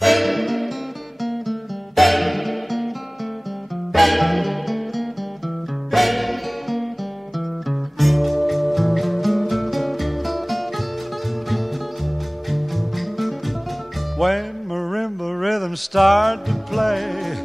When marimba rhythms start to play,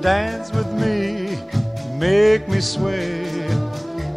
dance with me, make me sway.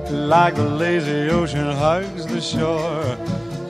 Like the lazy ocean hugs the shore,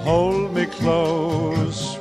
hold me close.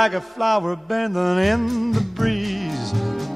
Like a flower bending in the breeze,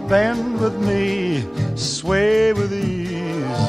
bend with me, sway with ease.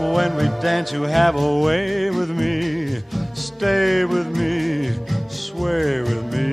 When we dance, you have a way with me, stay with me, sway with me.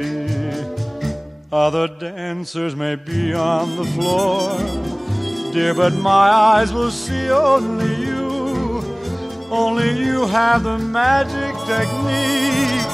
Other dancers may be on the floor, dear, but my eyes will see only you. Only you have the magic technique.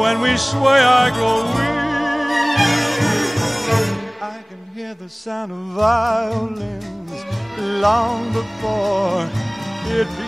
When we sway, I grow weak. Can hear the sound of violins long before it